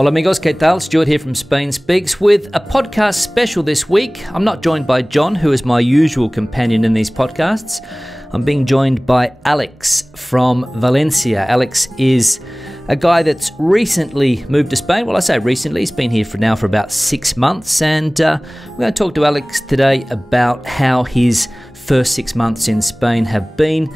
Hola amigos, ¿qué tal? Stuart here from Spain Speaks with a podcast special this week. I'm not joined by John, who is my usual companion in these podcasts. I'm being joined by Alex from Valencia. Alex is a guy that's recently moved to Spain. Well, I say recently, he's been here for now for about six months, and uh, we're going to talk to Alex today about how his first six months in Spain have been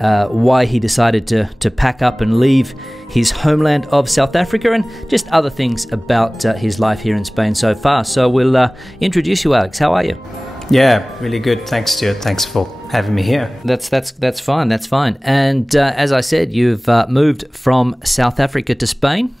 uh, why he decided to, to pack up and leave his homeland of South Africa, and just other things about uh, his life here in Spain so far. So we'll uh, introduce you, Alex. How are you? Yeah, really good. Thanks, Stuart. Thanks for having me here. That's that's that's fine. That's fine. And uh, as I said, you've uh, moved from South Africa to Spain.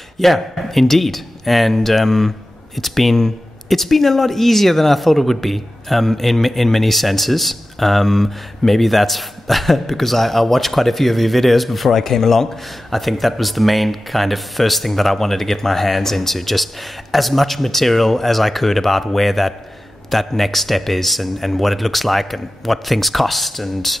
Yeah, indeed. And um, it's been it's been a lot easier than I thought it would be um, in in many senses. Um, maybe that's because I, I, watched quite a few of your videos before I came along. I think that was the main kind of first thing that I wanted to get my hands into, just as much material as I could about where that that next step is and, and what it looks like and what things cost and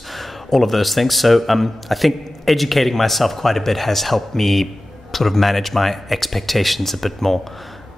all of those things. So um, I think educating myself quite a bit has helped me sort of manage my expectations a bit more,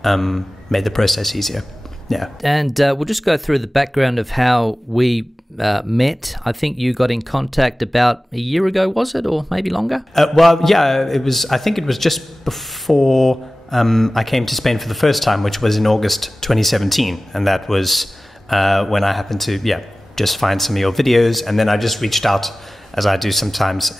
um, made the process easier. Yeah. And uh, we'll just go through the background of how we uh, met. I think you got in contact about a year ago, was it, or maybe longer? Uh, well, yeah, it was. I think it was just before um, I came to Spain for the first time, which was in August 2017, and that was uh, when I happened to, yeah, just find some of your videos, and then I just reached out as I do sometimes,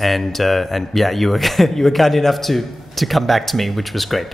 and uh, and yeah, you were you were kind enough to to come back to me, which was great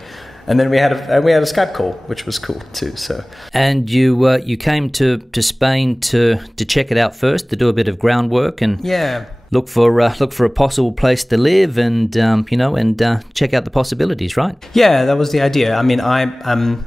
and then we had a we had a Skype call, which was cool too. So and you uh, you came to, to Spain to to check it out first, to do a bit of groundwork and yeah. Look for uh, look for a possible place to live, and um, you know, and uh, check out the possibilities, right? Yeah, that was the idea. I mean, I um,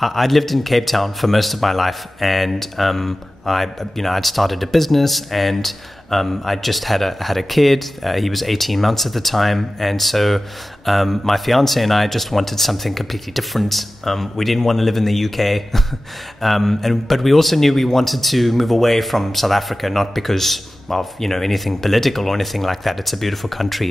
I, lived in Cape Town for most of my life, and um, I you know I'd started a business, and um, I just had a had a kid. Uh, he was 18 months at the time, and so um, my fiance and I just wanted something completely different. Um, we didn't want to live in the UK, um, and but we also knew we wanted to move away from South Africa, not because of you know anything political or anything like that. It's a beautiful country.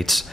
It's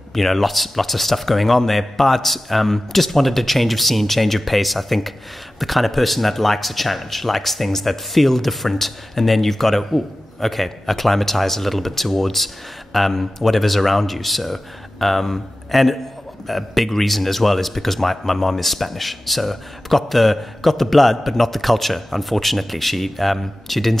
you know lots lots of stuff going on there, but um, just wanted a change of scene, change of pace. I think the kind of person that likes a challenge, likes things that feel different, and then you've got to ooh, okay, acclimatize a little bit towards um, whatever's around you. So, um, and a big reason as well is because my, my mom is Spanish. So I've got the got the blood, but not the culture. Unfortunately, she um, she didn't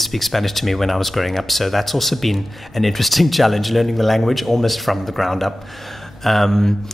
speak Spanish to me when I was growing up. So that's also been an interesting challenge, learning the language almost from the ground up. Um,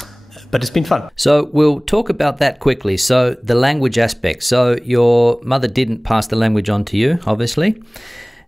but it's been fun. So we'll talk about that quickly. So the language aspect. So your mother didn't pass the language on to you, obviously.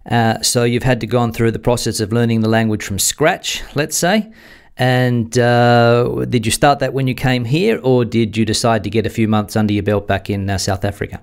Uh, so you've had to go on through the process of learning the language from scratch, let's say. And uh, did you start that when you came here, or did you decide to get a few months under your belt back in uh, South Africa?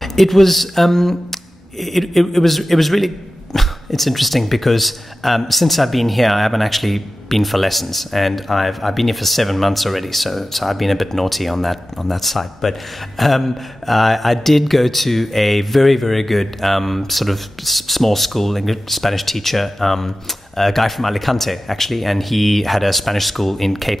It was um, it, it, it, was it was really it's interesting because um, since I've been here, I haven't actually been for lessons, and I've I've been here for seven months already. So so I've been a bit naughty on that on that side. But um, I did go to a very very good um, sort of small school English Spanish teacher. Um, a guy from Alicante actually, and he had a Spanish school in Cape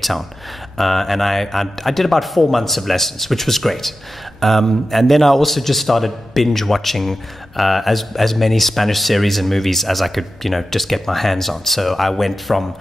Town, uh, and I, I, I did about four months of lessons, which was great. Um, and then I also just started binge watching uh, as as many Spanish series and movies as I could, you know, just get my hands on. So I went from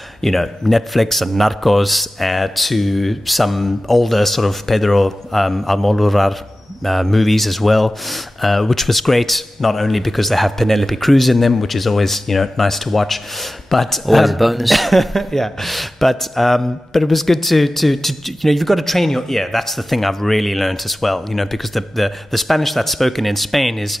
you know Netflix and Narcos uh, to some older sort of Pedro um, Almodovar uh, movies as well, uh, which was great. Not only because they have Penelope Cruz in them, which is always you know nice to watch, but always um, a bonus. yeah, but um, but it was good to, to, to you know you've got to train your ear. That's the thing I've really learned as well. You know because the, the, the Spanish that's spoken in Spain is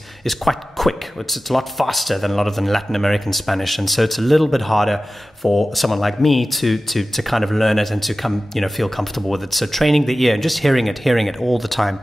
is quite quick. It's it's a lot faster than a lot of the Latin American Spanish, and so it's a little bit harder for someone like me to to to kind of learn it and to come you know feel comfortable with it. So training the ear and just hearing it, hearing it all the time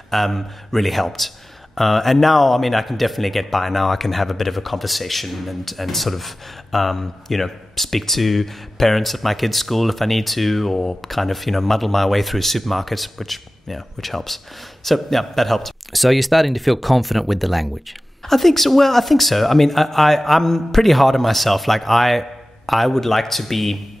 um, really helped. Uh, and now, I mean, I can definitely get by. Now I can have a bit of a conversation and, and sort of, um, you know, speak to parents at my kids' school if I need to, or kind of, you know, muddle my way through supermarkets, which, yeah, which helps. So, yeah, that helped. So you're starting to feel confident with the language? I think so. Well, I think so. I mean, I, I, am pretty hard on myself. Like, I, I would like to be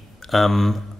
um,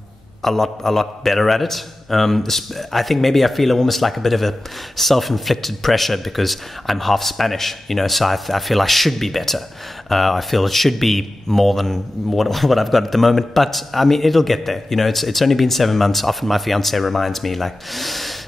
a lot a lot better at it. Um, I think maybe I feel almost like a bit of a self-inflicted pressure because I'm half Spanish, you know. So I, I feel I should be better. Uh, I feel it should be more than what, what I've got at the moment. But I mean, it'll get there. You know, it's it's only been seven months. Often my fiance reminds me like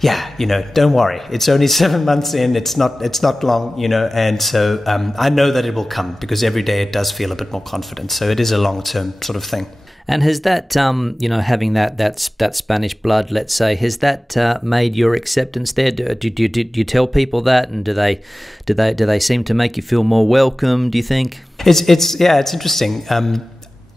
yeah, you know, don't worry. It's only seven months in. It's not. It's not long. You know, and so um, I know that it will come because every day it does feel a bit more confident. So it is a long term sort of thing. And has that, um, you know, having that that that Spanish blood, let's say, has that uh, made your acceptance there? Do, do, do, do, you tell people that, and do they do they do they seem to make you feel more welcome? Do you think? It's it's yeah, it's interesting. Um,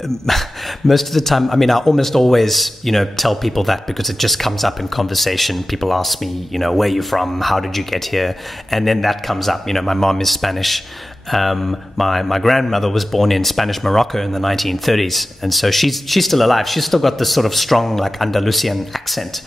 most of the time, I mean, I almost always, you know, tell people that because it just comes up in conversation. People ask me, you know, where you from? How did you get here? And then that comes up. You know, my mom is Spanish. Um, my my grandmother was born in Spanish Morocco in the 1930s, and so she's she's still alive. She's still got this sort of strong like Andalusian accent,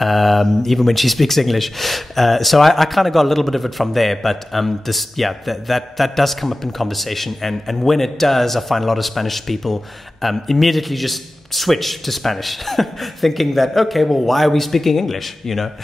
um, even when she speaks English. Uh, so I, I kind of got a little bit of it from there. But um, this, yeah, that, that that does come up in conversation, and and when it does, I find a lot of Spanish people um, immediately just switch to Spanish, thinking that okay, well, why are we speaking English? You know,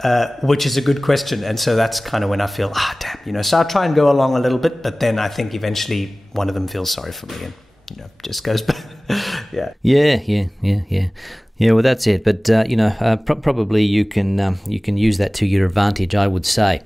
uh, which is a good question, and so that's kind of when I feel ah damn, you know. So I try and go along a little bit, but then I think eventually one of them feels sorry for me and you know just goes back. yeah. Yeah, yeah, yeah, yeah. Yeah, well, that's it. But uh, you know, uh, probably you can um, you can use that to your advantage, I would say.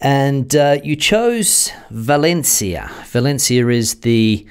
And uh, you chose Valencia. Valencia is the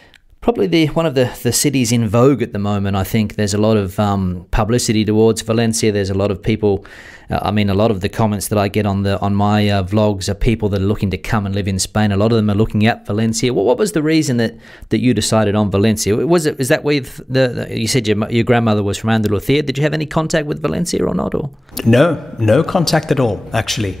probably the one of the, the cities in vogue at the moment. I think there's a lot of um, publicity towards Valencia. There's a lot of people. Uh, I mean, a lot of the comments that I get on the on my uh, vlogs are people that are looking to come and live in Spain. A lot of them are looking at Valencia. What, what was the reason that, that you decided on Valencia? Was it is that with the, the you said your, your grandmother was from Andalusia? Did you have any contact with Valencia or not? Or no, no contact at all. Actually,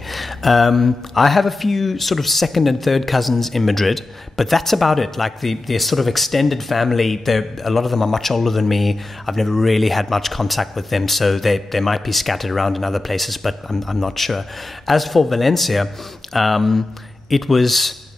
um, I have a few sort of second and third cousins in Madrid, but that's about it. Like the the sort of extended family, a lot of them are much older than me. I've never really had much contact with them, so they, they might be scattered around in other places, but I'm, I'm not sure. As for Valencia, um, it was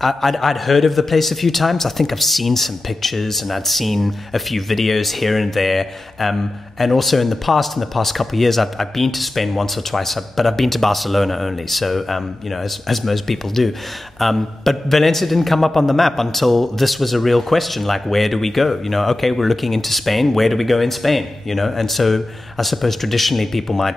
I'd, I'd heard of the place a few times. I think I've seen some pictures and I'd seen a few videos here and there. Um, and also in the past, in the past couple of years, I've, I've, been to Spain once or twice, but I've been to Barcelona only. So, um, you know, as, as, most people do. Um, but Valencia didn't come up on the map until this was a real question like, where do we go? You know, okay, we're looking into Spain. Where do we go in Spain? You know, and so I suppose traditionally people might,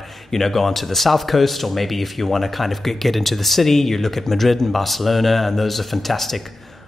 you know, go onto the south coast, or maybe if you want to kind of get into the city, you look at Madrid and Barcelona, and those are fantastic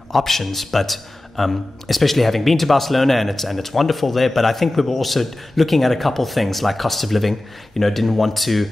options. But um, especially having been to Barcelona and it's and it's wonderful there. But I think we were also looking at a couple things like cost of living. You know, didn't want to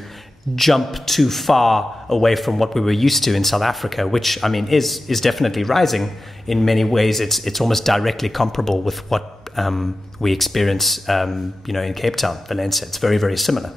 jump too far away from what we were used to in South Africa, which I mean is is definitely rising in many ways. It's it's almost directly comparable with what um, we experience, um, you know, in Cape Town, Valencia. It's very very similar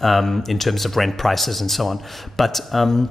um, in terms of rent prices and so on. But um,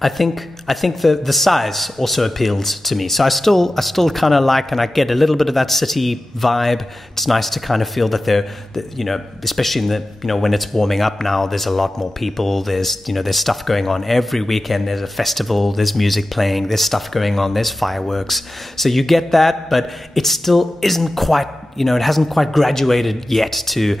I think I think the, the size also appealed to me. So I still I still kind of like and I get a little bit of that city vibe. It's nice to kind of feel that they're you know especially in the you know when it's warming up now. There's a lot more people. There's you know there's stuff going on every weekend. There's a festival. There's music playing. There's stuff going on. There's fireworks. So you get that, but it still isn't quite you know, it hasn't quite graduated yet to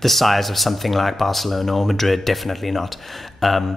the size of something like Barcelona or Madrid. Definitely not. Um,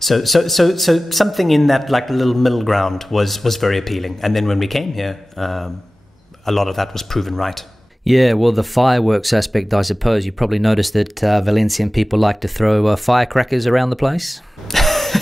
so, so, so, so something in that like little middle ground was was very appealing. And then when we came here, um, a lot of that was proven right. Yeah, well, the fireworks aspect, I suppose you probably noticed that uh, Valencian people like to throw uh, firecrackers around the place.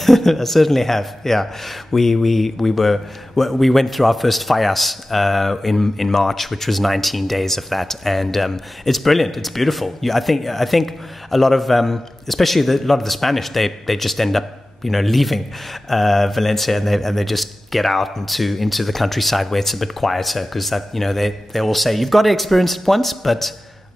I certainly have. Yeah, we we we were we went through our first Fallas uh, in in March, which was 19 days of that, and um, it's brilliant. It's beautiful. You, I think I think a lot of um, especially the, a lot of the Spanish they they just end up you know leaving uh, Valencia and they and they just get out into into the countryside where it's a bit quieter because that you know they they all say you've got to experience it once but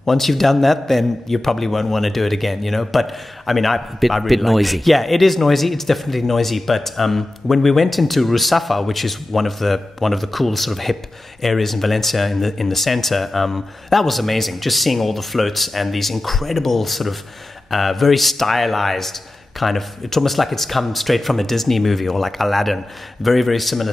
once you've done that then you probably won't want to do it again you know? But I mean I bit, I really bit noisy. Yeah it is noisy. It's definitely noisy but um, when we went into Ruzafa which is one of the one of the cool sort of hip areas in Valencia in the in the center um, that was amazing. Just seeing all the floats and these incredible sort of uh, very stylized kind of it's almost like it's come straight from a Disney movie or like Aladdin. Very very similar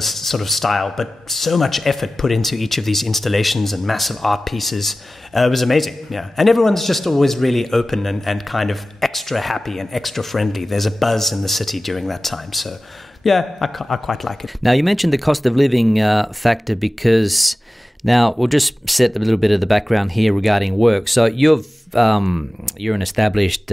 sort of style, but so much effort put into each of these installations and massive art pieces. Uh, it was amazing, yeah. And everyone's just always really open and, and kind of extra happy and extra friendly. There's a buzz in the city during that time, so yeah, I, I quite like it. Now you mentioned the cost of living uh, factor because. Now we'll just set a little bit of the background here regarding work. So you've um, you're an established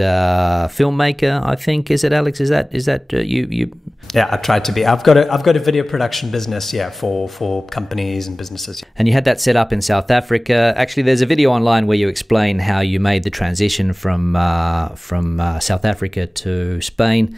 uh, filmmaker, I think. Is it Alex? Is that is that uh, you you? Yeah, I've tried to be. I've got a I've got a video production business. Yeah, for for companies and businesses. And you had that set up in South Africa. Actually, there's a video online where you explain how you made the transition from uh, from uh, South Africa to Spain.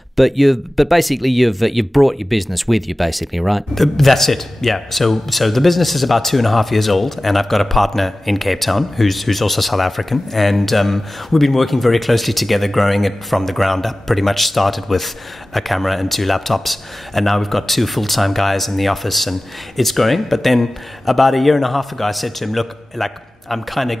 But you've, but basically, you've you've brought your business with you, basically, right? That's it. Yeah. So so the business is about two and a half years old, and I've got a partner in Cape Town who's who's also South African, and um, we've been working very closely together, growing it from the ground up. Pretty much started with a camera and two laptops, and now we've got two full time guys in the office, and it's growing. But then about a year and a half ago, I said to him, "Look, like I'm kind of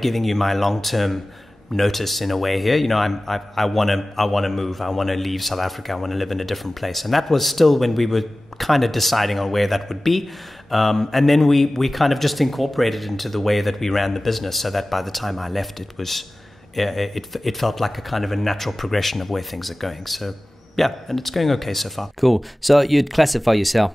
giving you my long term." Notice in a way here. You know, I'm, I, I want to I want to move. I want to leave South Africa. I want to live in a different place. And that was still when we were kind of deciding on where that would be. Um, and then we we kind of just incorporated into the way that we ran the business, so that by the time I left, it was it it felt like a kind of a natural progression of where things are going. So yeah, and it's going okay so far. Cool. So you'd classify yourself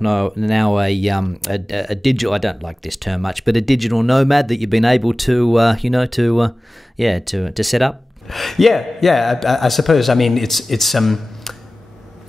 now now a um a, a, digital. I don't like this term much, but a digital nomad that you've been able to uh, you know to uh, yeah to to set up. Yeah, yeah. I, I suppose. I mean, it's it's um.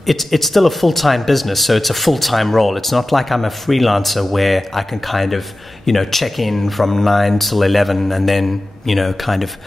It's, it's still a full time business, so it's a full time role. It's not like I'm a freelancer where I can kind of, you know, check in from nine till 11 and then, you know, kind of,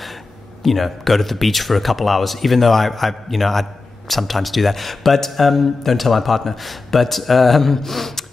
you know, go to the beach for a couple hours, even though I, I you know, I sometimes do that. But um, don't tell my partner. But um,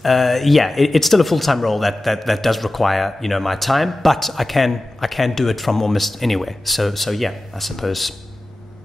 uh, yeah, it, it's still a full time role that, that that does require you know my time. But I can I can do it from almost anywhere. So so yeah, I suppose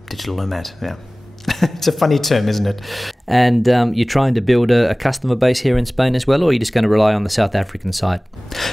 digital nomad. Yeah, it's a funny term, isn't it? And um, you're trying to build a, a, customer base here in Spain as well, or are you just going to rely on the South African side?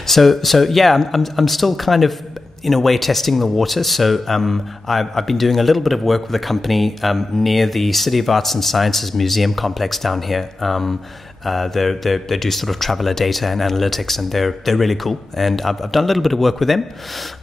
So so yeah, I'm I'm, I'm still kind of in a way testing the water. So um, I've, I've, been doing a little bit of work with a company um, near the City of Arts and Sciences Museum complex down here. Um, uh, they they do sort of traveler data and analytics, and they're they're really cool. And I've, I've done a little bit of work with them.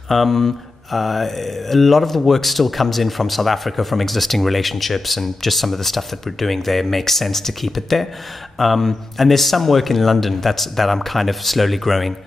Um, uh, a lot of the work still comes in from South Africa, from existing relationships, and just some of the stuff that we're doing there makes sense to keep it there. Um, and there's some work in London that's that I'm kind of slowly growing.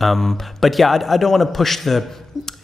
Um, but yeah, I, I don't want to push the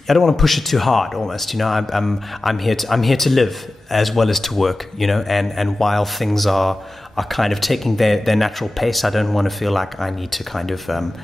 I don't want to push it too hard. Almost, you know, I'm I'm, I'm here to I'm here to live as well as to work. You know, and and while things are are kind of taking their their natural pace, I don't want to feel like I need to kind of um,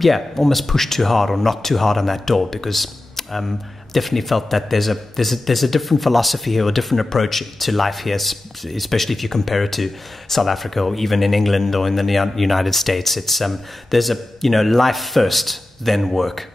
yeah, almost push too hard or knock too hard on that door because. Um, definitely felt that there's a there's a there's a different philosophy here, or a different approach to life here, especially if you compare it to South Africa or even in England or in the United States. It's um, there's a you know life first, then work.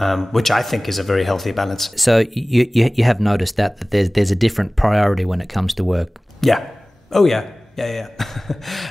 Um, which I think is a very healthy balance. So you, you, you have noticed that, that there's there's a different priority when it comes to work. Yeah. Oh yeah. Yeah, yeah,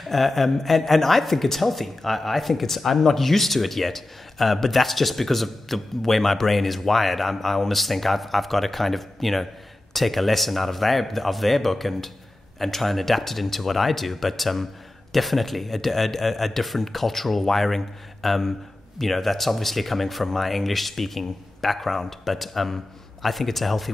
uh, um, and and I think it's healthy. I, I think it's. I'm not used to it yet, uh, but that's just because of the way my brain is wired. I'm, i almost think I've I've got to kind of you know take a lesson out of their of their book and and try and adapt it into what I do. But um, definitely a, a, a, different cultural wiring. Um, you know, that's obviously coming from my English speaking background, but um, I think it's a healthy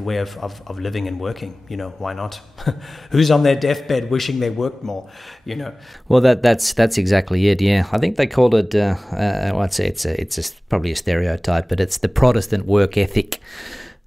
way of, of, of living and working. You know, why not? Who's on their deathbed wishing they worked more? You know. Well, that that's that's exactly it. Yeah, I think they called it. Uh, uh, I'd say it's a, it's a, probably a stereotype, but it's the Protestant work ethic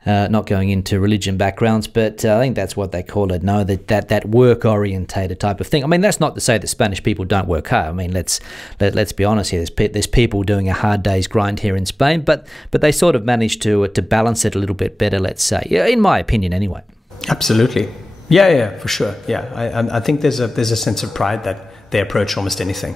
uh, not going into religion backgrounds, but uh, I think that's what they call it. No, that that, that work orientated type of thing. I mean, that's not to say that Spanish people don't work hard. I mean, let's let, let's be honest here. There's pe- there's people doing a hard day's grind here in Spain, but but they sort of managed to to balance it a little bit better. Let's say, in my opinion, anyway. Absolutely. Yeah, yeah, for sure. Yeah, I I think there's a there's a sense of pride that they approach almost anything,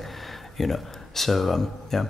you know. So um, yeah,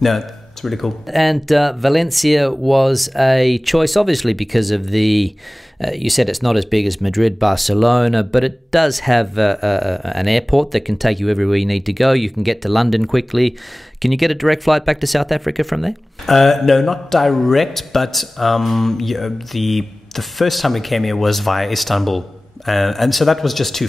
no it's really cool. And uh, Valencia was a choice, obviously, because of the. Uh, you said it's not as big as Madrid, Barcelona, but it does have an airport that can take you everywhere you need to go. You can get to London quickly. Can you get a direct flight back to South Africa from there? Uh, no, not direct, but um, the the first time we came here was via Istanbul uh, and so that was just two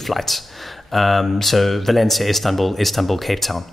flights. Um, so Valencia, Istanbul, Istanbul, Cape Town.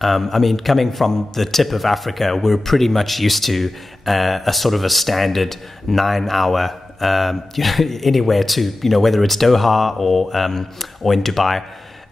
Um, I mean, coming from the tip of Africa, we're pretty much used to uh, a sort of a standard nine-hour um, you know, anywhere to you know whether it's Doha or um, or in Dubai.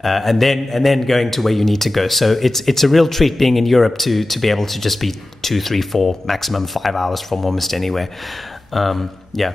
Uh, and then and then going to where you need to go. So it's it's a real treat being in Europe to to be able to just be two, three, four, maximum five hours from almost anywhere. Um, yeah,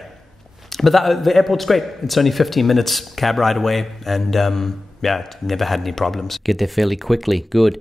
but that, the airport's great. It's only 15 minutes cab ride away, and um, yeah, never had any problems. Get there fairly quickly. Good.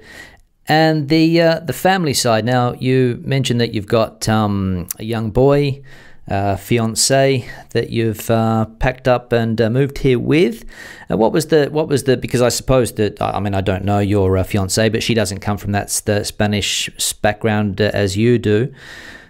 And the uh, the family side. Now you mentioned that you've got um, a young boy uh, fiance that you've uh, packed up and uh, moved here with. Uh, what was the what was the because I suppose that I mean I don't know your uh, fiance, but she doesn't come from that the Spanish background uh, as you do.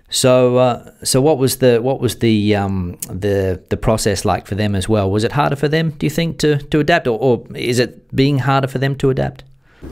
So so what was the what was the um, the the process like for them as well? Was it harder for them? Do you think to to adapt, or, or is it being harder for them to adapt?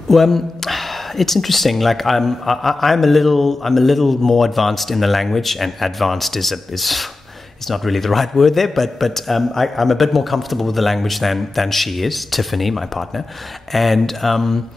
Well, um, it's interesting. Like I'm, I, am a little, I'm a little more advanced in the language, and advanced is a, is is not really the right word there, but but um, I, am a bit more comfortable with the language than than she is, Tiffany, my partner, and. Um,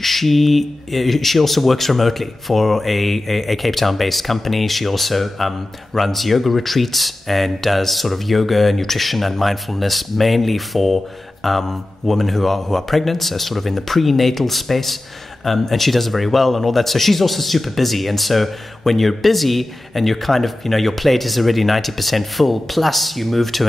she she also works remotely for a, a, a Cape Town based company. She also um, runs yoga retreats and does sort of yoga, nutrition, and mindfulness mainly for um, women who are who are pregnant, so sort of in the prenatal space. Um, and she does it very well and all that. So she's also super busy. And so when you're busy and you're kind of, you know, your plate is already 90% full, plus you move to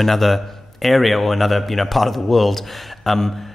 another area or another, you know, part of the world, um,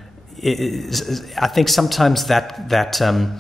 I think sometimes that, that, um,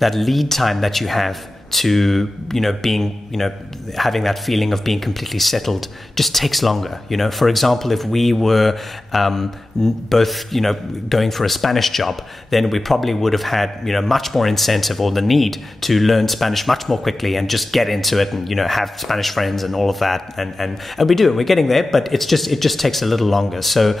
that lead time that you have to you know being you know having that feeling of being completely settled just takes longer you know. For example if we were um, both you know going for a spanish job then we probably would have had you know much more incentive or the need to learn spanish much more quickly and just get into it and you know have spanish friends and all of that and and, and we do and we're getting there but it's just it just takes a little longer. So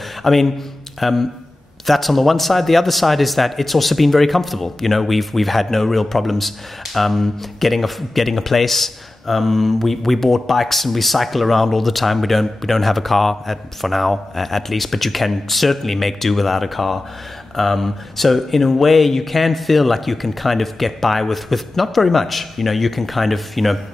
i mean um, that's on the one side. The other side is that it's also been very comfortable. You know, we've we've had no real problems um, getting a getting a place. Um, we we bought bikes and we cycle around all the time. We don't we don't have a car at, for now at least, but you can certainly make do without a car. Um, so in a way, you can feel like you can kind of get by with with not very much. You know, you can kind of you know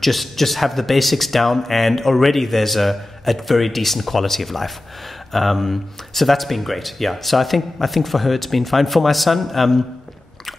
just just have the basics down, and already there's a a very decent quality of life. Um, so that's been great. Yeah. So I think I think for her it's been fine. For my son, um,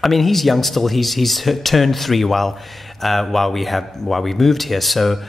I mean he's young still. He's he's turned three while uh, while we have while we moved here. So.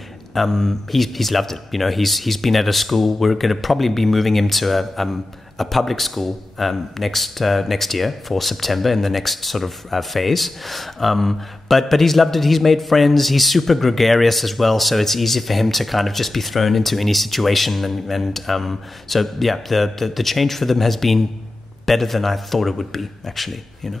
Um, he's he's loved it. You know, he's he's been at a school. We're going to probably be moving him to a um, a public school um, next uh, next year for September in the next sort of uh, phase. Um, but but he's loved it. He's made friends. He's super gregarious as well, so it's easy for him to kind of just be thrown into any situation. And and um, so yeah, the, the, the change for them has been better than I thought it would be. Actually, you know,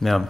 yeah.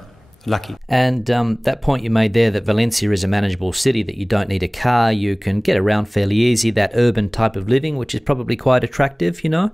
Lucky. And um, that point you made there that Valencia is a manageable city, that you don't need a car, you can get around fairly easy, that urban type of living, which is probably quite attractive, you know.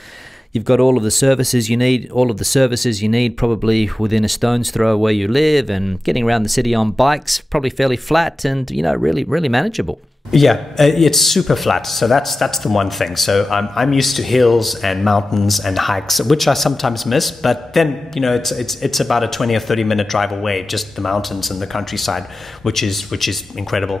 You've got all of the services you need, all of the services you need probably within a stone's throw where you live, and getting around the city on bikes, probably fairly flat and, you know, really, really manageable. Yeah, uh, it's super flat. So that's that's the one thing. So I'm I'm used to hills and mountains and hikes, which I sometimes miss. But then you know it's it's it's about a 20 or 30 minute drive away, just the mountains and the countryside, which is which is incredible.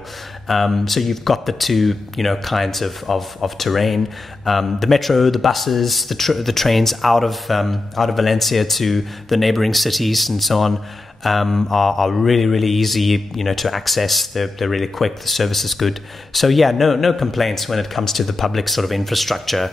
Um, so you've got the two you know kinds of of, of terrain, um, the metro, the buses, the tr- the trains out of um, out of Valencia to the neighboring cities and so on um, are, are, really really easy you know to access. They're, they're really quick. The service is good. So yeah no no complaints when it comes to the public sort of infrastructure.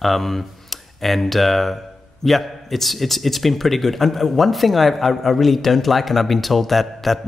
Um, and uh, yeah it's it's it's been pretty good. And uh, one thing I, I, I really don't like and I've been told that that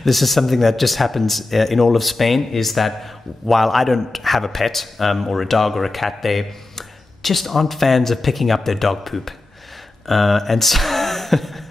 this is something that just happens uh, in all of Spain is that while I don't have a pet um, or a dog or a cat they just aren't fans of picking up their dog poop. Uh, and so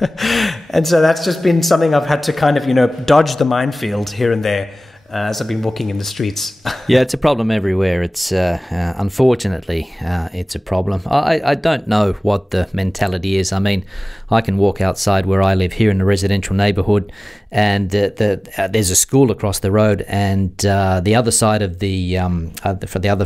and so that's just been something I've had to kind of, you know, dodge the minefield here and there. uh, as I've been walking in the streets. yeah, it's a problem everywhere. It's uh, uh, unfortunately uh, it's a problem. I, I don't know what the mentality is. I mean, I can walk outside where I live here in a residential neighbourhood, and uh, the, uh, there's a school across the road, and the other side of the um, for the other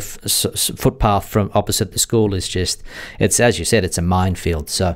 footpath from opposite the school is just it's as you said, it's a minefield. So.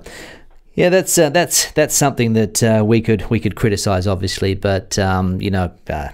Yeah, that's uh, that's that's something that uh, we could we could criticize, obviously, but um, you know, uh,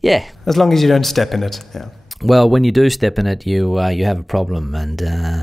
yeah. As long as you don't step in it, yeah. Well, when you do step in it, you uh, you have a problem, and uh,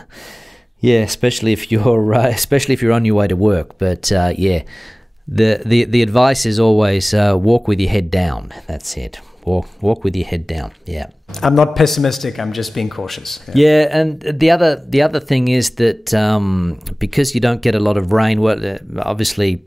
yeah, especially if you're uh, especially if you're on your way to work. But yeah, the the the advice is always walk with your head down. That's it. Walk walk with your head down. Yeah. I'm not pessimistic. I'm just being cautious. Yeah, yeah and the other the other thing is that um, because you don't get a lot of rain, well, uh, obviously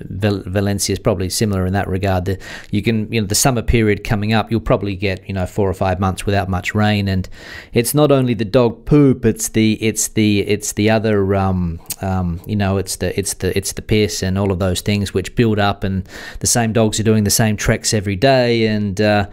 Val- Valencia is probably similar in that regard. That you can, you know, the summer period coming up, you'll probably get you know four or five months without much rain, and it's not only the dog poop, it's the it's the it's the other um, um, you know it's the it's the it's the piss and all of those things which build up, and the same dogs are doing the same treks every day, and uh,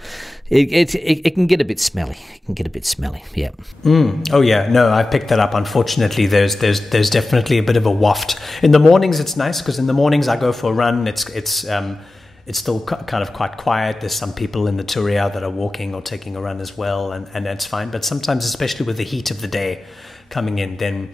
it, it, it, it, can get a bit smelly. It can get a bit smelly. Yeah. Mm. Oh yeah. No, I've picked that up. Unfortunately, there's there's there's definitely a bit of a waft. In the mornings, it's nice because in the mornings I go for a run. It's it's um, it's still kind of quite quiet. There's some people in the Turia that are walking or taking a run as well, and and that's fine. But sometimes, especially with the heat of the day coming in, then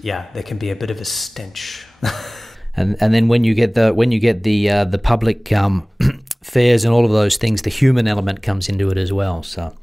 yeah, there can be a bit of a stench. and and then when you get the when you get the uh, the public um, fairs and all of those things, the human element comes into it as well. So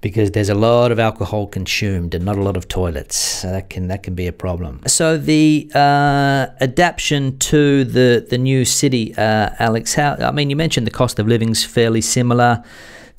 because there's a lot of alcohol consumed and not a lot of toilets, so that can that can be a problem. So the uh, adaptation to the the new city, uh, Alex. How I mean, you mentioned the cost of living's fairly similar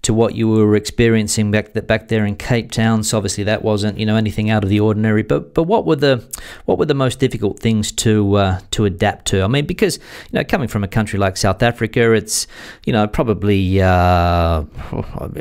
to what you were experiencing back back there in Cape Town. So obviously that wasn't you know anything out of the ordinary. But but what were the what were the most difficult things to uh, to adapt to? I mean, because you know coming from a country like South Africa, it's you know probably uh,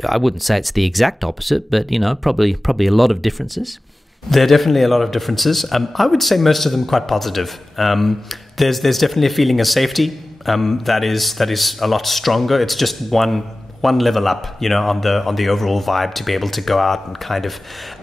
I wouldn't say it's the exact opposite, but you know probably probably a lot of differences. There are definitely a lot of differences. Um, I would say most of them quite positive. Um, there's there's definitely a feeling of safety um, that is that is a lot stronger. It's just one one level up, you know, on the on the overall vibe to be able to go out and kind of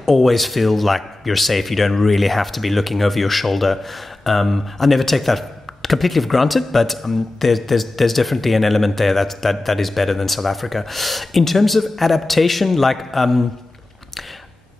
always feel like you're safe. You don't really have to be looking over your shoulder. Um, I never take that completely for granted, but um, there's, there's there's definitely an element there that that that is better than South Africa. In terms of adaptation, like um,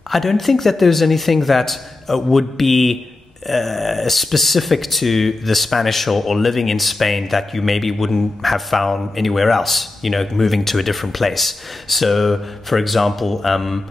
I don't think that there's anything that uh, would be uh, specific to the Spanish or, or, living in Spain that you maybe wouldn't have found anywhere else, you know, moving to a different place. So, for example, um,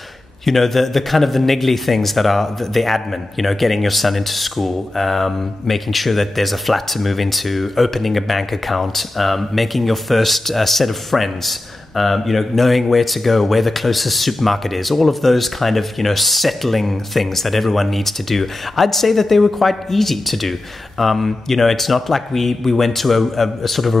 you know, the, the kind of the niggly things that are the, the admin, you know, getting your son into school, um, making sure that there's a flat to move into, opening a bank account, um, making your first uh, set of friends um, you know, knowing where to go, where the closest supermarket is, all of those kind of, you know, settling things that everyone needs to do. I'd say that they were quite easy to do. Um, you know, it's not like we, we went to a, a, a, sort of a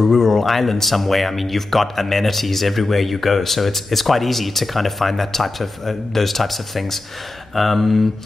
rural island somewhere. I mean, you've got amenities everywhere you go. So it's, it's quite easy to kind of find that type of, uh, those types of things. Um,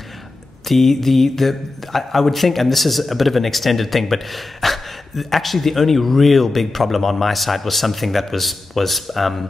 the, the, the, I, I would think, and this is a bit of an extended thing, but actually the only real big problem on my side was something that was was um,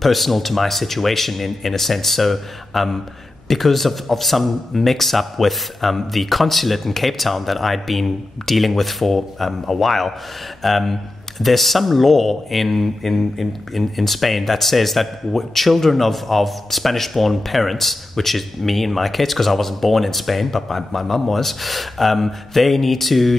personal to my situation in, in a sense. So um, because of, of some mix up with um, the consulate in Cape Town that I'd been dealing with for um, a while, um, there's some law in, in, in, in Spain that says that w- children of, of Spanish born parents, which is me in my case, because I wasn't born in Spain, but my, my mum was, um, they need to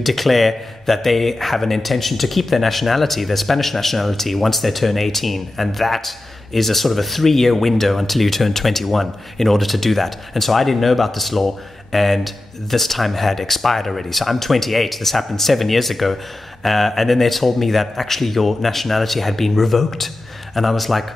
declare that they have an intention to keep their nationality, their Spanish nationality, once they turn 18. And that is a sort of a three year window until you turn 21 in order to do that. And so I didn't know about this law, and this time had expired already. So I'm 28. This happened seven years ago. Uh, and then they told me that actually your nationality had been revoked. And I was like,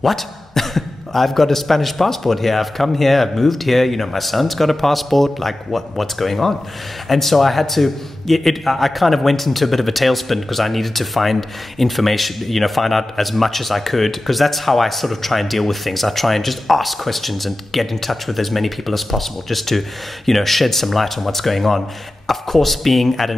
what? I've got a Spanish passport here. I've come here. I've moved here. You know, my son's got a passport. Like, what what's going on? And so I had to. It, it, I kind of went into a bit of a tailspin because I needed to find information. You know, find out as much as I could because that's how I sort of try and deal with things. I try and just ask questions and get in touch with as many people as possible, just to, you know, shed some light on what's going on. Of course, being at a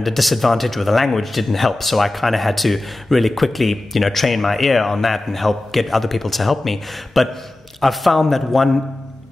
disadvantage with the language didn't help. So I kind of had to really quickly, you know, train my ear on that and help get other people to help me. But I found that one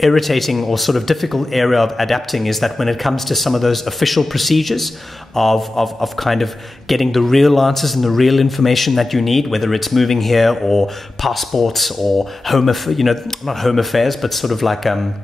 irritating or sort of difficult area of adapting is that when it comes to some of those official procedures of, of, of kind of getting the real answers and the real information that you need, whether it's moving here or passports or home, you know, not home affairs, but sort of like, um,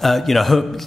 uh, you know, home,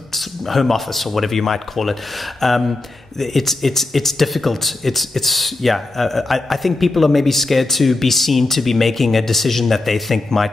home office or whatever you might call it. Um, it's it's it's difficult. It's it's yeah. Uh, I, I think people are maybe scared to be seen to be making a decision that they think might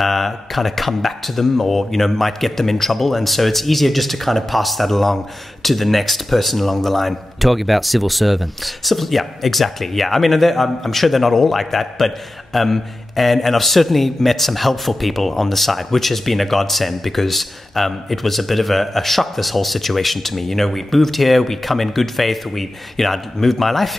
uh, kind of come back to them or you know might get them in trouble and so it's easier just to kind of pass that along to the next person along the line talking about civil servants civil, yeah exactly yeah i mean I'm, I'm, sure they're not all like that but um, and, and I've certainly met some helpful people on the side, which has been a godsend because um, it was a bit of a, a, shock, this whole situation to me. You know, we moved here, we come in good faith, we, you know, I'd moved my life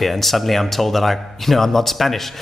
here, and suddenly I'm told that I, you know, I'm not Spanish.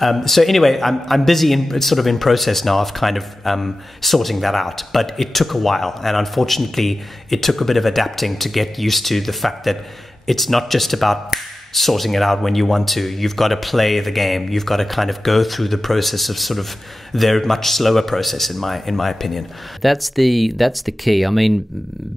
Um, so anyway, I'm, I'm busy in sort of in process now of kind of um, sorting that out. But it took a while, and unfortunately, it took a bit of adapting to get used to the fact that it's not just about sorting it out when you want to. You've got to play the game. You've got to kind of go through the process of sort of their much slower process in my in my opinion. That's the that's the key. I mean,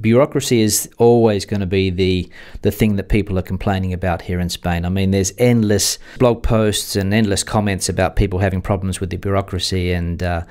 bureaucracy is always going to be the the thing that people are complaining about here in Spain. I mean, there's endless blog posts and endless comments about people having problems with the bureaucracy and uh,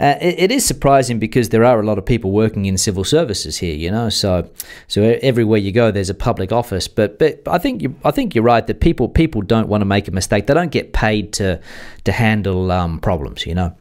uh, it, it is surprising because there are a lot of people working in civil services here, you know. So, so everywhere you go, there's a public office. But, but I think you, I think you're right that people people don't want to make a mistake. They don't get paid to to handle um, problems, you know.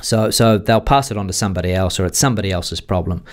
So, so they'll pass it on to somebody else, or it's somebody else's problem.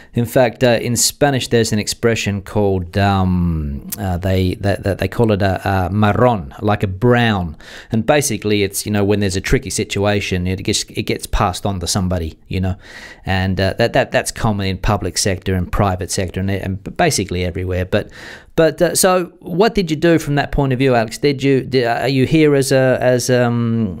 In fact, uh, in Spanish, there's an expression called um, uh, they, they they call it a, a, marron, like a brown, and basically it's you know when there's a tricky situation, it gets it gets passed on to somebody, you know, and uh, that that that's common in public sector and private sector and, and basically everywhere. But but uh, so what did you do from that point of view, Alex? Did you did, are you here as a as um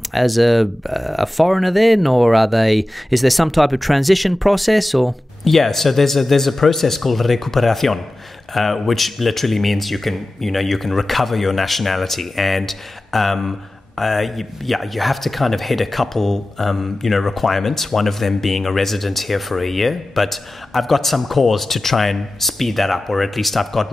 as a a foreigner then, or are they? Is there some type of transition process or? Yeah, so there's a there's a process called recuperación, uh, which literally means you can you know you can recover your nationality, and um, uh, you, yeah, you have to kind of hit a couple, um, you know, requirements. One of them being a resident here for a year. But I've got some cause to try and speed that up, or at least I've got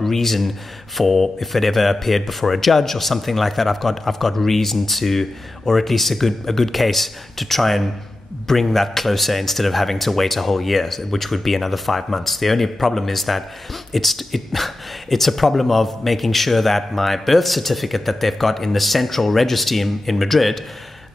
reason for if it ever appeared before a judge or something like that. I've got I've got reason to, or at least a good a good case to try and bring that closer instead of having to wait a whole year, which would be another five months. The only problem is that it's it, it's a problem of making sure that my birth certificate that they've got in the central registry in, in Madrid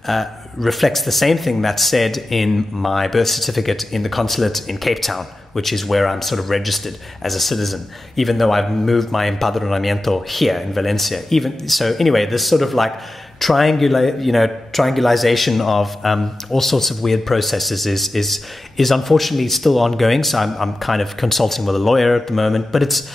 uh, reflects the same thing that's said in my birth certificate in the consulate in Cape Town, which is where I'm sort of registered as a citizen, even though I've moved my empadronamiento here in Valencia. Even so, anyway, this sort of like triangulate, you know, triangulation of um, all sorts of weird processes is is is unfortunately still ongoing. So I'm I'm kind of consulting with a lawyer at the moment, but it's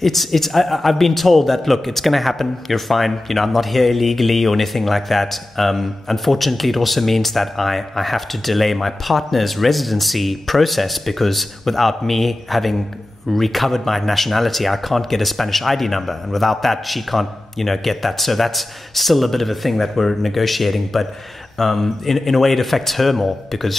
it's it's I, have been told that look, it's going to happen. You're fine. You know, I'm not here illegally or anything like that. Um, unfortunately, it also means that I I have to delay my partner's residency process because without me having recovered my nationality, I can't get a Spanish ID number, and without that, she can't you know get that. So that's still a bit of a thing that we're negotiating, but. Um, in, in a way, it affects her more because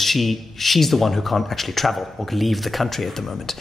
she she's the one who can't actually travel or leave the country at the moment.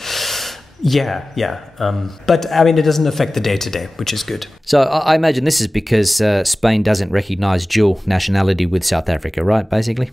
Yeah, yeah. Um, but I mean, it doesn't affect the day to day, which is good. So I imagine this is because uh, Spain doesn't recognize dual nationality with South Africa, right? Basically,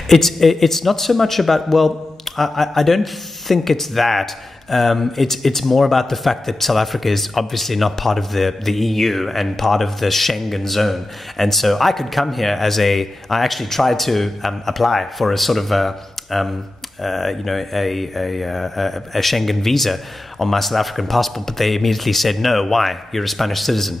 it's it's not so much about. Well, I, I don't think it's that. Um, it's it's more about the fact that South Africa is obviously not part of the, the EU and part of the Schengen zone, and so I could come here as a. I actually tried to um, apply for a sort of a. Um, uh, you know, a, a, a, a, Schengen visa on my South African passport, but they immediately said, no, why? You're a Spanish citizen.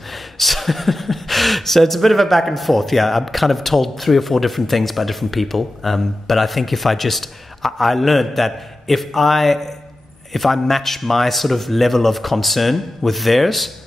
So, so it's a bit of a back and forth. Yeah, I'm kind of told three or four different things by different people. Um, but I think if I just, I, I learned that if I if I match my sort of level of concern with theirs,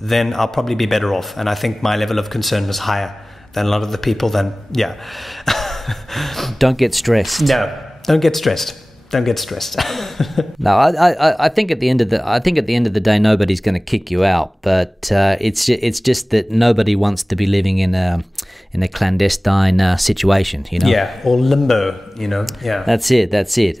then I'll probably be better off. And I think my level of concern was higher than a lot of the people. Then, yeah. don't get stressed. No, don't get stressed. Don't get stressed. no, I, I, I think at the end of the I think at the end of the day nobody's going to kick you out, but uh, it's it's just that nobody wants to be living in a in a clandestine uh, situation, you know. Yeah, or limbo, you know. Yeah. That's it. That's it.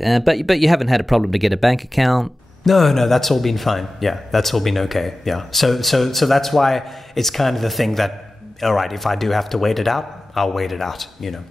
Uh, but but you haven't had a problem to get a bank account. No, no, that's all been fine. Yeah, that's all been okay. Yeah. So so so that's why it's kind of the thing that all right, if I do have to wait it out, I'll wait it out, you know.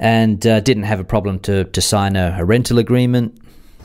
And uh, didn't have a problem to, to sign a, a, rental agreement?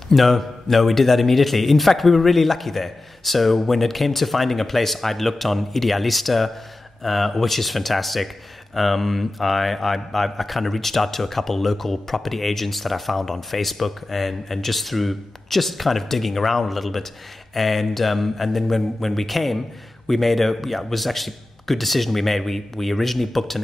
No, no, we did that immediately. In fact, we were really lucky there. So when it came to finding a place, I'd looked on Idealista, uh, which is fantastic. Um, I, I, I kind of reached out to a couple local property agents that I found on Facebook, and, and just through just kind of digging around a little bit, and um, and then when when we came, we made a yeah it was actually good decision we made. We we originally booked an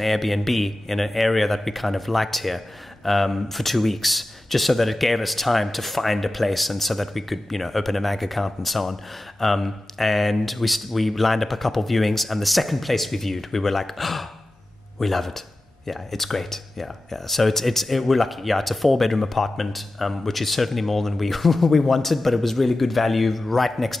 Airbnb in an area that we kind of liked here um, for two weeks, just so that it gave us time to find a place and so that we could you know open a bank account and so on. Um, and we we lined up a couple viewings, and the second place we viewed, we were like, oh, we love it yeah, it's great. Yeah, yeah. So it's it's it, we're lucky. Yeah, it's a four bedroom apartment, um, which is certainly more than we we wanted, but it was really good value, right next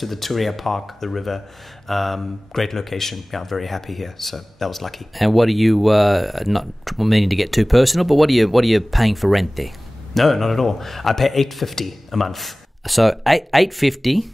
to the Turia Park, the river. Um, great location. Yeah, I'm very happy here. So that was lucky. And what are you uh, not meaning to get too personal, but what are you what are you paying for rent there? No, not at all. I pay eight fifty a month. So eight eight fifty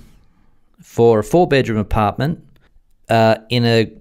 for a four bedroom apartment uh, in a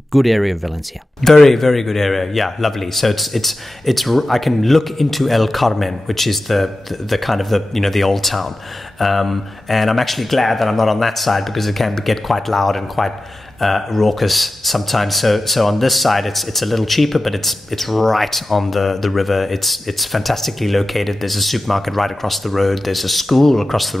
good area of Valencia. Very, very good area. Yeah, lovely. So it's it's it's. I can look into El Carmen, which is the the, the kind of the you know the old town, um, and I'm actually glad that I'm not on that side because it can get quite loud and quite. Uh, raucous sometimes. So so on this side, it's it's a little cheaper, but it's it's right on the the river. It's it's fantastically located. There's a supermarket right across the road. There's a school across the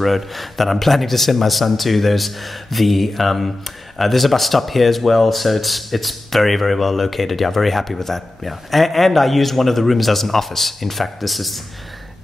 road that I'm planning to send my son to. There's the um, uh, there's a bus stop here as well, so it's it's very very well located. Yeah, very happy with that. Yeah, and, and I use one of the rooms as an office. In fact, this is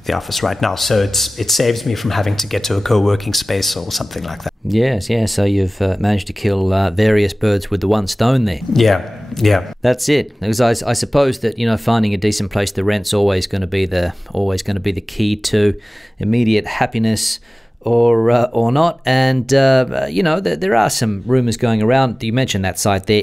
the office right now, so it's it saves me from having to get to a co-working space or something like that. Yes, yeah. So you've uh, managed to kill uh, various birds with the one stone there. Yeah, yeah. That's it. Because I, I suppose that you know finding a decent place to rent's always going to be the always going to be the key to immediate happiness or uh, or not. And uh, you know, there, there, are some rumors going around. You mentioned that site there,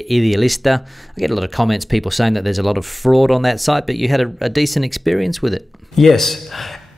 Idealista. I get a lot of comments, people saying that there's a lot of fraud on that site, but you had a, a decent experience with it. Yes,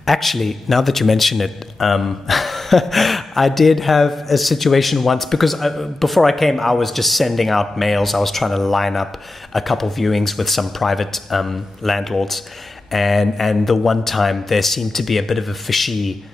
actually, now that you mention it. Um, I did have a situation once because I, uh, before I came, I was just sending out mails. I was trying to line up a couple viewings with some private um, landlords, and and the one time there seemed to be a bit of a fishy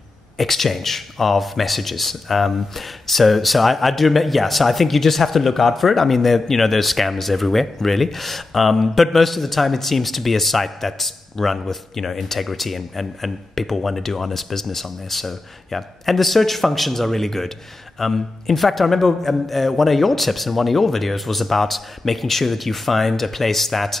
exchange of messages. Um, so, so I, I, do, yeah. So I think you just have to look out for it. I mean, there, you know, there's scammers everywhere, really. Um, but most of the time, it seems to be a site that's run with you know integrity and, and, and people want to do honest business on there. So yeah, and the search functions are really good. Um, in fact, I remember um, uh, one of your tips in one of your videos was about making sure that you find a place that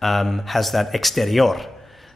um, has that exterior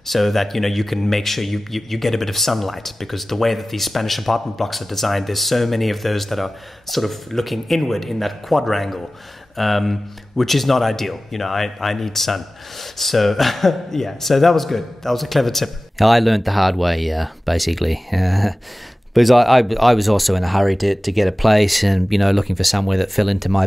so that you know you can make sure you, you, you, get a bit of sunlight because the way that these Spanish apartment blocks are designed, there's so many of those that are sort of looking inward in that quadrangle, um, which is not ideal. You know, I, I need sun. So yeah, so that was good. That was a clever tip. I learned the hard way, yeah, basically. Uh, because I, I, I, was also in a hurry to, to get a place and you know looking for somewhere that fell into my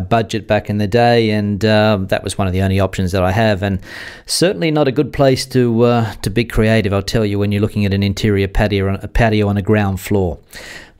budget back in the day. And um, that was one of the only options that I have. And certainly not a good place to uh, to be creative I'll tell you when you're looking at an interior patio a patio on a ground floor.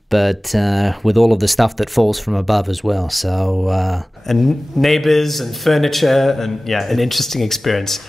But uh, with all of the stuff that falls from above as well. So uh, and neighbors and furniture and yeah an interesting experience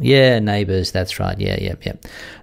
yeah, neighbors. That's right. Yeah, yeah, yeah.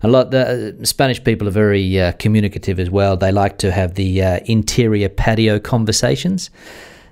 A lot. The uh, Spanish people are very uh, communicative as well. They like to have the uh, interior patio conversations.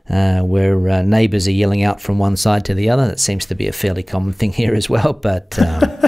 Uh, where uh, neighbours are yelling out from one side to the other. That seems to be a fairly common thing here as well. But um,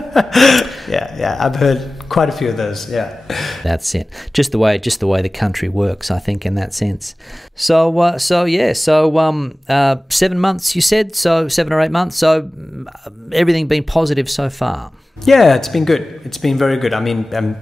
yeah, yeah, I've heard quite a few of those. Yeah, that's it. Just the way, just the way the country works, I think, in that sense. So, uh, so yeah, so um, uh, seven months, you said, so seven or eight months. So mm, everything been positive so far. Yeah, it's been good. It's been very good. I mean, um,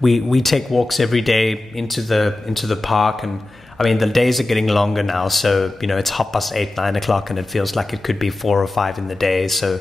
we we take walks every day into the into the park and I mean, the days are getting longer now, so you know it's half past eight, nine o'clock, and it feels like it could be four or five in the day. So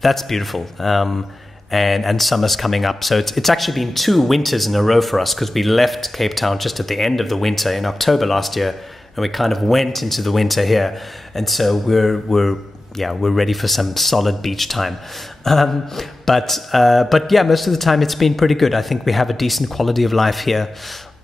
that's beautiful. Um, and and summer's coming up. So it's it's actually been two winters in a row for us because we left Cape Town just at the end of the winter in October last year, and we kind of went into the winter here, and so we're we're yeah we're ready for some solid beach time. Um, but uh, but yeah, most of the time it's been pretty good. I think we have a decent quality of life here,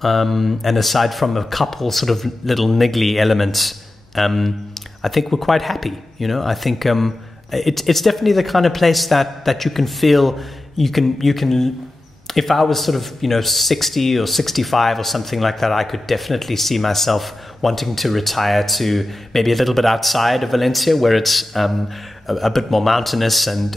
um, and aside from a couple sort of little niggly elements, um, I think we're quite happy. You know, I think um, it, it's definitely the kind of place that that you can feel you can you can if I was sort of you know 60 or 65 or something like that I could definitely see myself wanting to retire to maybe a little bit outside of Valencia where it's um, a, a, bit more mountainous and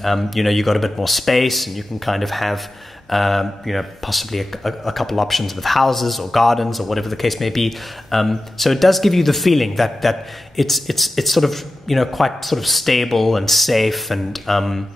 um, you know you got a bit more space and you can kind of have um, you know, possibly a, a, couple options with houses or gardens or whatever the case may be. Um, so it does give you the feeling that that it's it's it's sort of you know quite sort of stable and safe and um,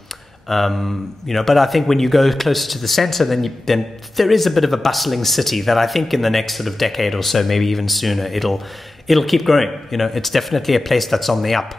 um you know. But I think when you go closer to the center, then you, then there is a bit of a bustling city that I think in the next sort of decade or so, maybe even sooner, it'll it'll keep growing. You know, it's definitely a place that's on the up.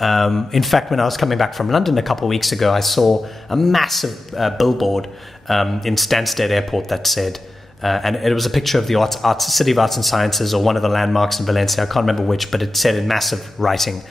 Um, in fact, when I was coming back from London a couple of weeks ago, I saw a massive uh, billboard um, in Stansted Airport that said, uh, and it was a picture of the arts, arts, City of Arts and Sciences or one of the landmarks in Valencia. I can't remember which, but it said in massive writing,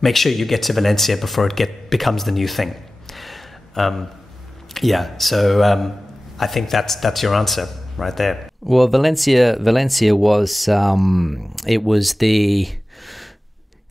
"Make sure you get to Valencia before it get becomes the new thing." Um, yeah, so um, I think that's that's your answer right there. Well, Valencia, Valencia was um, it was the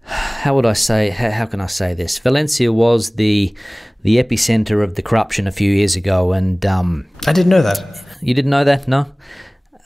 how would I say? How, how, can I say this? Valencia was the the epicenter of the corruption a few years ago, and um, I didn't know that. You didn't know that, no?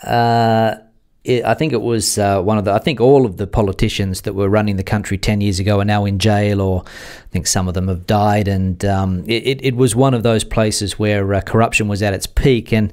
Uh, it, I think it was uh, one of the. I think all of the politicians that were running the country ten years ago are now in jail, or I think some of them have died. And um, it, it was one of those places where uh, corruption was at its peak, and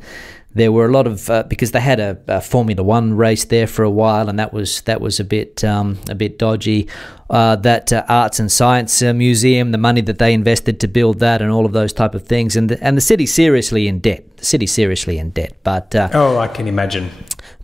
there were a lot of uh, because they had a, a, Formula One race there for a while, and that was that was a bit um, a bit dodgy. Uh, that uh, arts and science uh, museum, the money that they invested to build that, and all of those type of things, and the, and the city seriously in debt. The city seriously in debt. But uh, oh, I can imagine.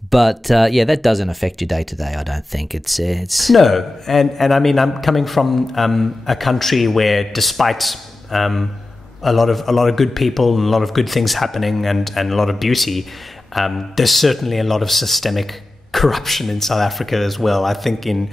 But uh, yeah, that doesn't affect your day to day. I don't think it's it's no, and and I mean I'm coming from um, a country where, despite um, a lot of a lot of good people and a lot of good things happening and and a lot of beauty. Um, there's certainly a lot of systemic corruption in South Africa as well. I think in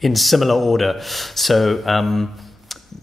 in similar order. So um,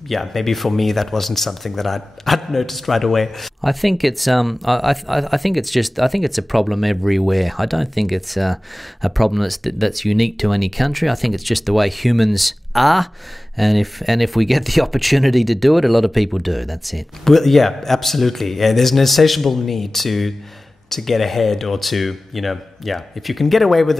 yeah, maybe for me that wasn't something that I'd, I'd noticed right away. I think it's um I, I, I think it's just I think it's a problem everywhere. I don't think it's a, a problem that's that's unique to any country. I think it's just the way humans are, and if and if we get the opportunity to do it, a lot of people do. That's it. Well, yeah, absolutely. Yeah, there's an insatiable need to to get ahead or to you know yeah. If you can get away with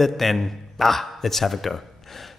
it, then ah, let's have a go.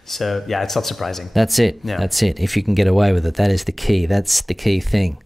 So yeah, it's not surprising. That's it. Yeah. That's it. If you can get away with it, that is the key. That's the key thing.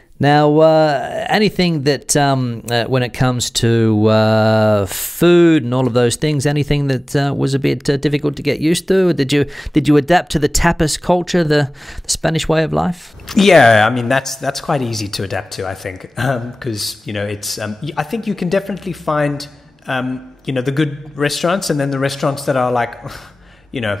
Now, uh, anything that um, uh, when it comes to uh, food and all of those things, anything that uh, was a bit uh, difficult to get used to? Did you did you adapt to the tapas culture, the, the Spanish way of life? Yeah, I mean that's that's quite easy to adapt to, I think, because um, you know it's. Um, I think you can definitely find um, you know the good restaurants and then the restaurants that are like, you know,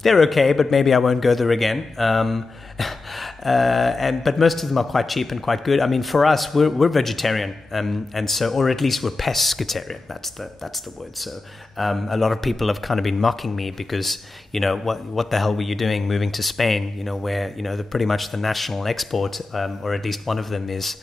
they're okay, but maybe I won't go there again. Um, uh, and but most of them are quite cheap and quite good. I mean, for us, we're, we're vegetarian, um, and so or at least we're pescatarian. That's the that's the word. So um, a lot of people have kind of been mocking me because you know what what the hell were you doing moving to Spain? You know where you know the pretty much the national export, um, or at least one of them is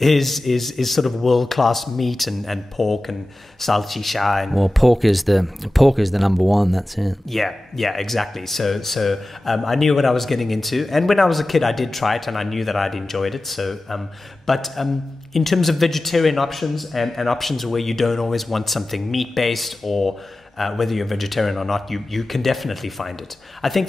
is is is sort of world class meat and, and pork and salchicha and well pork is the pork is the number one that's it yeah yeah exactly so so um, I knew what I was getting into and when I was a kid I did try it and I knew that I'd enjoyed it so um, but um, in terms of vegetarian options and, and options where you don't always want something meat based or uh, whether you're vegetarian or not, you, you can definitely find it. I think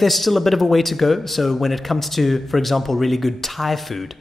there's still a bit of a way to go. So when it comes to, for example, really good Thai food,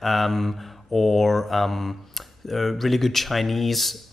um, or um, uh, really good Chinese,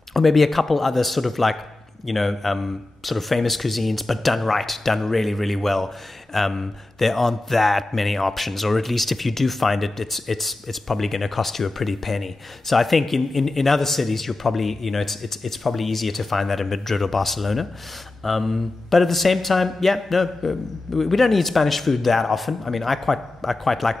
or maybe a couple other sort of like you know um, sort of famous cuisines, but done right, done really really well. Um, there aren't that many options, or at least if you do find it, it's it's it's probably going to cost you a pretty penny. So I think in, in, in other cities, you're probably you know it's it's it's probably easier to find that in Madrid or Barcelona. Um, but at the same time, yeah, no, uh, we don't eat Spanish food that often. I mean, I quite I quite like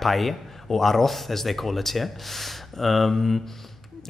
paella or arroz as they call it here. Um,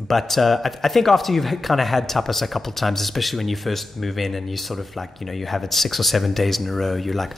but uh, I, I, think after you've kind of had tapas a couple times, especially when you first move in and you sort of like, you know, you have it six or seven days in a row, you're like,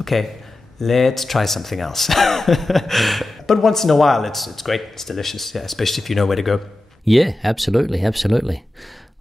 okay, let's try something else. but once in a while, it's, it's great. It's delicious, yeah, especially if you know where to go. Yeah, absolutely, absolutely.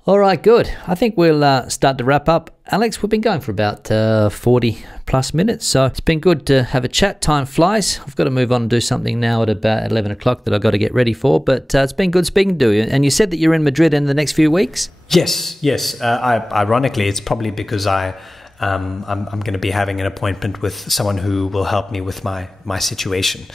All right, good. I think we'll uh, start to wrap up. Alex, we've been going for about uh, 40 plus minutes, so it's been good to have a chat. Time flies. I've got to move on and do something now at about 11 o'clock that I've got to get ready for, but uh, it's been good speaking to you. And you said that you're in Madrid in the next few weeks? Yes, yes. Uh, I, ironically, it's probably because I. Um, I'm, I'm going to be having an appointment with someone who will help me with my, my situation,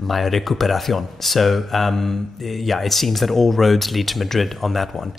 my recuperación. So, um, yeah, it seems that all roads lead to Madrid on that one.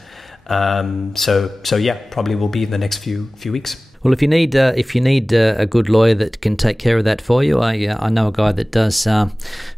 Um, so so yeah, probably will be in the next few few weeks. Well, if you need uh, if you need uh, a good lawyer that can take care of that for you, I uh, I know a guy that does uh,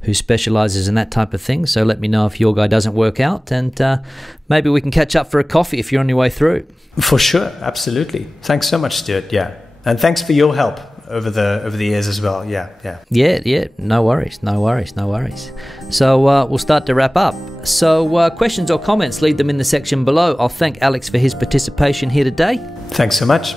who specialises in that type of thing. So let me know if your guy doesn't work out, and uh, maybe we can catch up for a coffee if you're on your way through. For sure, absolutely. Thanks so much, Stuart. Yeah, and thanks for your help over the over the years as well. Yeah, yeah. Yeah, yeah. No worries, no worries, no worries. So uh, we'll start to wrap up. So uh, questions or comments, leave them in the section below. I'll thank Alex for his participation here today. Thanks so much.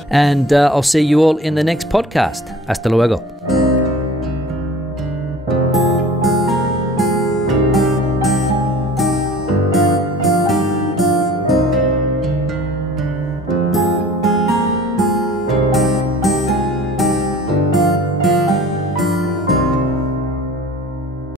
And uh, I'll see you all in the next podcast. Hasta luego.